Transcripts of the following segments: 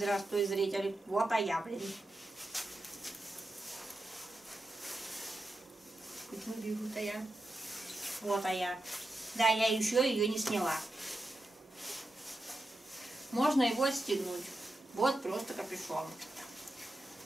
Здравствуй, зрители. Вот а я, блин. Почему бегут-то я? Вот а я. Да, я еще ее не сняла. Можно его отстегнуть. Вот просто капюшон.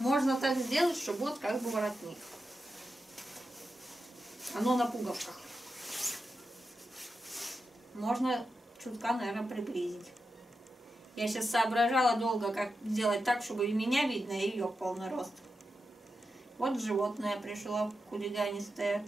Можно так сделать, что вот как бы воротник. Оно на пуговках. Можно чутка, наверное, приблизить. Я сейчас соображала долго, как сделать так, чтобы и меня видно, и ее полный рост. Вот животное пришло, хулиганистое.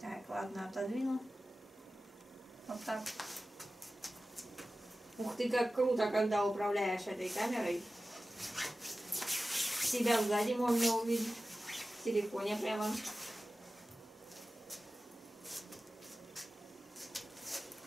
Так, ладно, отодвину. Вот так. Ух ты, как круто, когда управляешь этой камерой. Себя сзади можно увидеть. В телефоне прямо.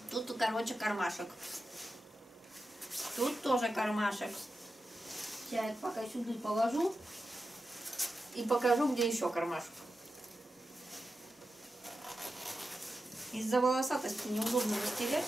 Тут, короче, кармашек. Тут тоже кармашек. Я это пока сюда положу. И покажу, где еще кармашек. Из-за волосатости неудобно растерять.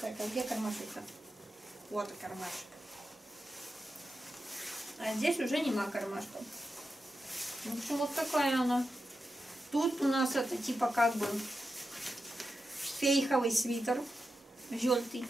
Так, а где кармашек-то? Вот кармашек. А здесь уже нема кармашка. В общем, вот такая она. Тут у нас это типа как бы фейховый свитер. Желтый.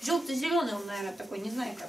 Желто-зеленый он, наверное, такой, не знаю как.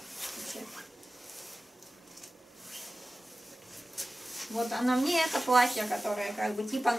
Вот, а на мне это платье, которое как бы типа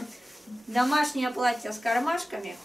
домашнее платье с кармашками.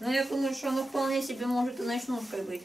Но я думаю, что оно вполне себе может и ночнушкой быть.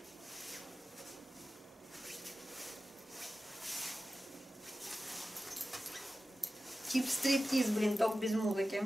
Тип стриптиз, блин, только без музыки.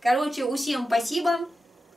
Короче, всем спасибо,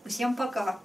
всем пока.